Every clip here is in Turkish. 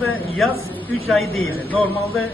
burada yaz 3 ay değil. Normalde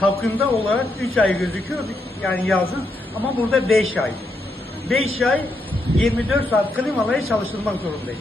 takımda olarak 3 ay gözüküyor yani yazın ama burada 5 ay. 5 ay 24 saat klimaları çalıştırmak zorundayız.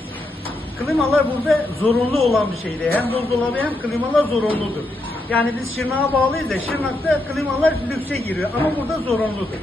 Klimalar burada zorunlu olan bir şeydi. Hem buzdolabı hem klimalar zorunludur. Yani biz Şırnak'a bağlıyız da Şırnak'ta klimalar lükse giriyor ama burada zorunludur.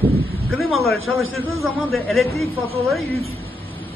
Klimaları çalıştırdığı zaman da elektrik faturaları yük,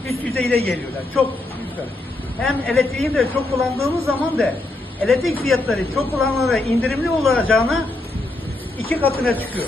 üst düzeyde geliyorlar. Çok yukarı. Hem elektriği de çok kullandığımız zaman da elektrik fiyatları çok kullanılarak indirimli olacağına iki katına çıkıyor.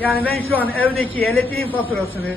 Yani ben şu an evdeki elektriğin faturasını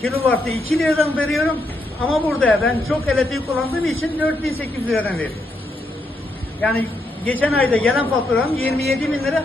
kilowattı 2 liradan veriyorum ama burada ben çok elektrik kullandığım için 4800 liradan veriyorum. Yani geçen ayda gelen faturam 27 bin lira.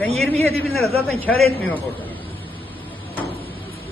Ben 27 bin lira zaten kar etmiyorum burada.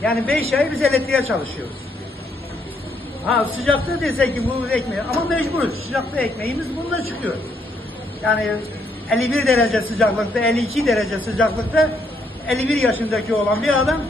Yani 5 ay biz elektriğe çalışıyoruz. Ha sıcakta desek ki bu ekmeği ama mecburuz. Sıcakta ekmeğimiz bunda çıkıyor. Yani 51 derece sıcaklıkta, 52 derece sıcaklıkta 51 yaşındaki olan bir adam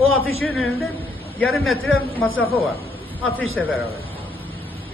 o ateşin önünde yarım metre masrafı var. Ateşle beraber.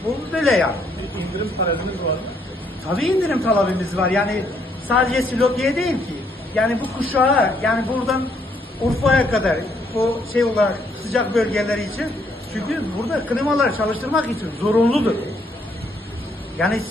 Bu böyle yani. İndirim talebiniz var mı? Tabii indirim talebimiz var. Yani sadece Silopi'ye değil ki. Yani bu kuşağa yani buradan Urfa'ya kadar o şey olarak sıcak bölgeleri için çünkü burada klimaları çalıştırmak için zorunludur. Yani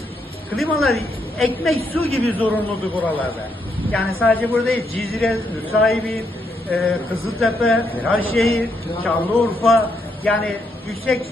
klimalar ekmek su gibi zorunludur buralarda. Yani sadece burada değil. Cizre, Nusaybin, e, Kızıltepe, Ferahşehir, Şanlıurfa yani yüksek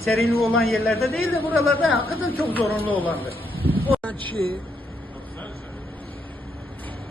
serinliği olan yerlerde değil de buralarda hakikaten çok zorunlu olandır. چی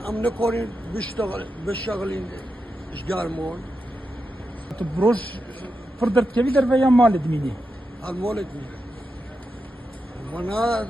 ام نکاریم بشتغل بشتغلین اشگارمون پردرت کوي در ویام مالد مینی آل مالد مینی و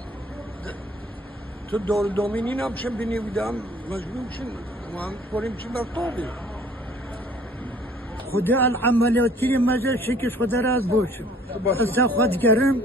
تو دور دومینین هم چه بینی بودم؟ مجبور چیم؟ ما هم کنیم چیم بر طابی خدا العملیاتی مزه شکش خدا را از باشم. از خود گرم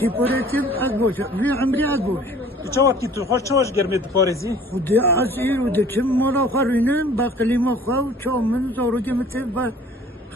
سیپوریتیم از باشم. وی عمری از باشم. چه وقتی تو خوش چه گرمی تو پارزی؟ خدا از ایرو دکم مالا خورینم با قلیما خواه چه من زارو گمتیم با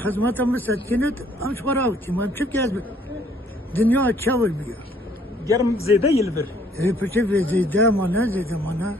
xizmatimiz etkinet, am şu para avutayım, am çift gezmek. Dünya çevirmiyor. Yarım zede yıl bir. E, peki ve zede mana, zede mana.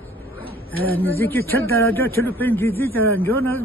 E, niziki çet derece, çelip en ciddi derece ona.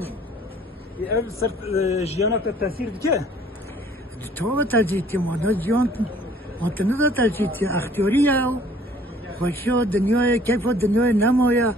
E, ev sırt e, jiyana da tesir dike? Tova tercih ettim ona, jiyan matını da tercih ettim. Ahtiyori ya, Hoşu dünyaya, keyfo dünyaya, namoya.